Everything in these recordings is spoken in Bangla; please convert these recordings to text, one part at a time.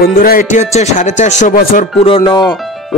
বন্ধুরা, এটি হচ্ছে সাড়ে চারশো বছর পুরনো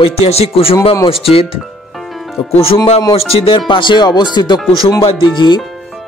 ঐতিহাসিক কুসুম্বা মসজিদ। কুসুম্বা মসজিদের পাশে অবস্থিত কুসুম্বা দিঘি।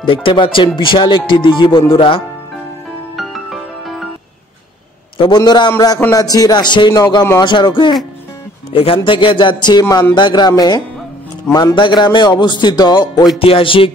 দেখতে পাচ্ছেন বিশাল একটি দিঘি বন্ধুরা। তো বন্ধুরা, আমরা এখন আছি রাজশাহী নওগাঁ মহাসড়কে। এখান থেকে যাচ্ছি মান্দা গ্রামে। মান্দা গ্রামে অবস্থিত ঐতিহাসিক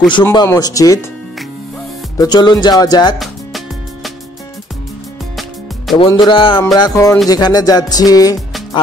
কুসুম্বা মসজিদ। তো চলুন যাওয়া যাক। তো বন্ধুরা, আমরা এখন যেখানে যাচ্ছি,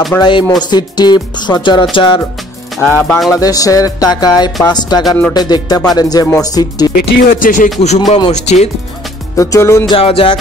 আপনারা এই মসজিদটি সচরাচর বাংলাদেশের টাকায় পাঁচ টাকার নোটে দেখতে পারেন যে মসজিদটি। এটি হচ্ছে সেই কুসুম্বা মসজিদ। তো চলুন যাওয়া যাক।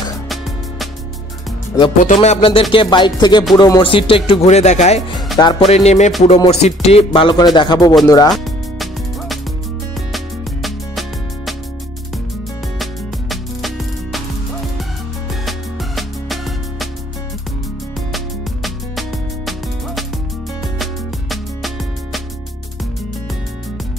তো প্রথমে আপনাদেরকে বাইক থেকে পুরো মসজিদটা একটু ঘুরে দেখায় তারপরে নেমে পুরো মসজিদটি ভালো করে দেখাবো বন্ধুরা।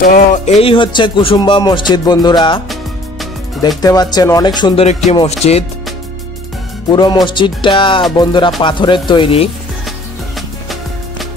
তো এই হচ্ছে কুসুম্বা মসজিদ, বন্ধুরা। দেখতে পাচ্ছেন অনেক সুন্দর একটি মসজিদ। পুরো মসজিদটা, বন্ধুরা, পাথরের তৈরি।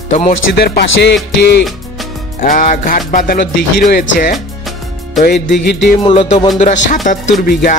তো মসজিদের পাশে একটি ঘাট বাঁধানো দিঘি রয়েছে। তো এই দিঘিটি মূলত, বন্ধুরা, সাতাত্তর বিঘা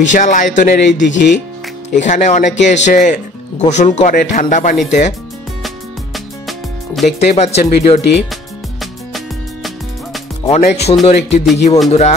বিশাল আয়তনের এই দিঘি। এখানে অনেকে এসে গোসল করে ঠান্ডা পানিতে। দেখতেই পাচ্ছেন ভিডিওটি। অনেক সুন্দর একটি দিঘি বন্ধুরা।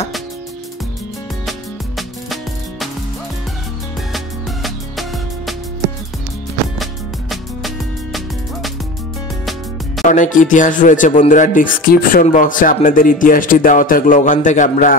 অনেক ইতিহাস রয়েছে বন্ধুরা। ডিসক্রিপশন বক্সে আপনাদের ইতিহাসটি দেওয়া থাকলে ওখান থেকে আমরা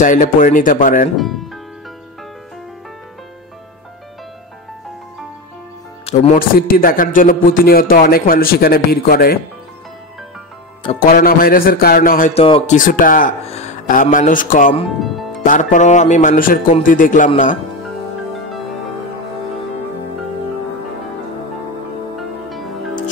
চাইলে পড়ে নিতে পারেন। তো মসজিদটি দেখার জন্য প্রতিনিয়ত অনেক মানুষ এখানে ভিড় করে। করোনা ভাইরাসের কারণে হয়তো কিছুটা মানুষ কম। তারপরও আমি মানুষের কমতি দেখলাম না।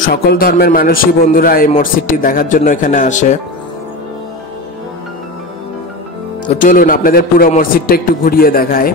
সকল ধর্মের মানুষই বন্ধুরা এই মসজিদটি দেখার জন্য এখানে আসে। তো চলুন, আপনাদের পুরো মসজিদটা একটু ঘুরিয়ে দেখায়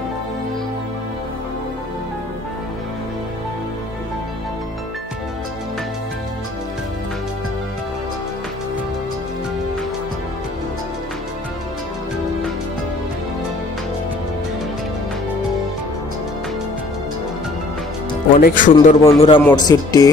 অনেক সুন্দর বন্ধুরা মসজিদটি।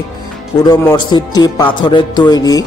পুরো মসজিদটি পাথরের তৈরি।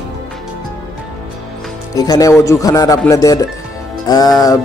এখানে অজুখানার আপনাদের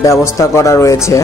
ব্যবস্থা করা রয়েছে।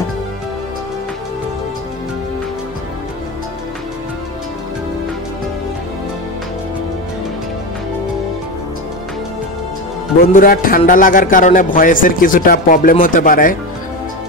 বন্ধুরা, ঠান্ডা লাগার কারণে ভয়েসের কিছুটা প্রবলেম হতে পারে।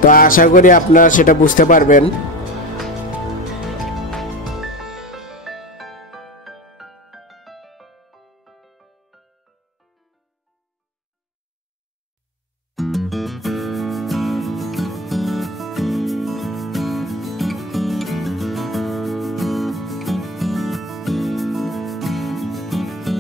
তো আশা করি আপনারা সেটা বুঝতে পারবেন।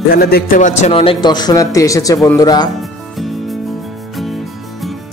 এখানে দেখতে পাচ্ছেন অনেক দর্শনার্থী এসেছে বন্ধুরা।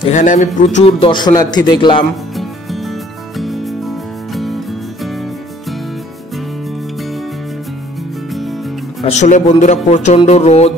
এখানে আমি প্রচুর দর্শনার্থী দেখলাম। আসলে বন্ধুরা প্রচণ্ড রোদ।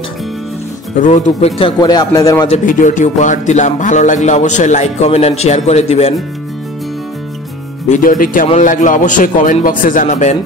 রোদ উপেক্ষা করে আপনাদের মাঝে ভিডিওটি উপহার দিলাম। ভালো লাগলে অবশ্যই লাইক, কমেন্ট এন্ড শেয়ার করে দিবেন। ভিডিওটি কেমন লাগল অবশ্যই কমেন্ট বক্সে জানাবেন।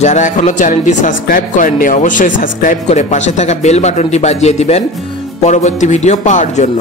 যারা এখনও চ্যানেলটি সাবস্ক্রাইব করেননি, অবশ্যই সাবস্ক্রাইব করে পাশে থাকা বেল বাটনটি বাজিয়ে দিবেন পরবর্তী ভিডিও পাওয়ার জন্য।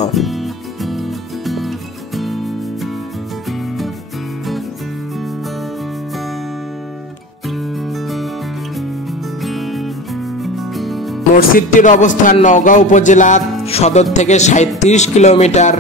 মসজিদটির অবস্থান নওগাঁ উপজেলা সদর থেকে সাঁত্রিশ কিলোমিটার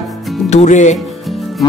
দূরে।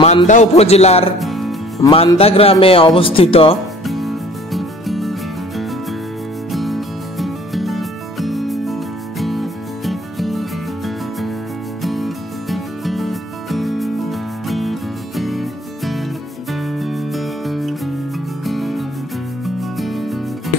মান্দা উপজেলার মান্দা গ্রামে অবস্থিত।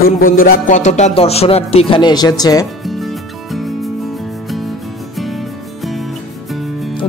দেখুন বন্ধুরা, কতটা দর্শনার্থী এখানে এসেছে।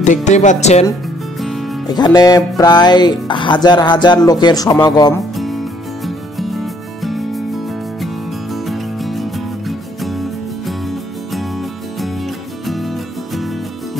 দেখতেই পাচ্ছেন, এখানে প্রায় হাজার হাজার লোকের সমাগম।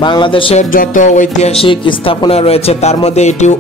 বাংলাদেশের যত ঐতিহাসিক স্থাপনা রয়েছে, তার মধ্যে এটিও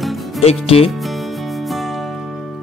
একটি।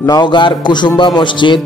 নওগাঁর কুসুম্বা মসজিদ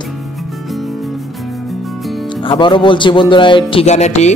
আবারও বলছি বন্ধুরা এর ঠিকানাটি,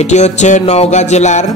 এটি হচ্ছে নওগাঁ জেলার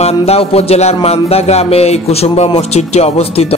মান্দা উপজেলার মান্দা গ্রামে এই কুসুম্বা মসজিদটি অবস্থিত।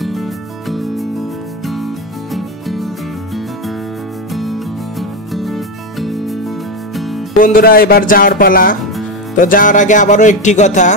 বন্ধুরা, এবার যাওয়ার পালা। তো যাওয়ার আগে আবারও একটি কথা,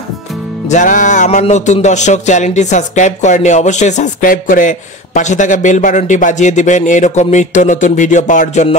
যারা আমার নতুন দর্শক চ্যানেলটি সাবস্ক্রাইব করেনি অবশ্যই সাবস্ক্রাইব করে পাশে থাকা বেল বাটনটি বাজিয়ে দিবেন, এরকম নিত্য নতুন ভিডিও পাওয়ার জন্য।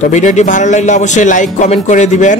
তো ভিডিওটি ভালো লাগলে অবশ্যই লাইক কমেন্ট করে দিবেন।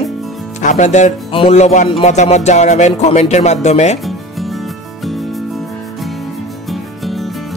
আপনাদের মূল্যবান মতামত জানাবেন কমেন্টের মাধ্যমে।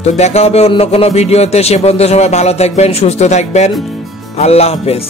তো দেখা হবে অন্য কোনো ভিডিওতে। সে বন্ধু সবাই ভালো থাকবেন, সুস্থ থাকবেন। আল্লাহ হাফেজ।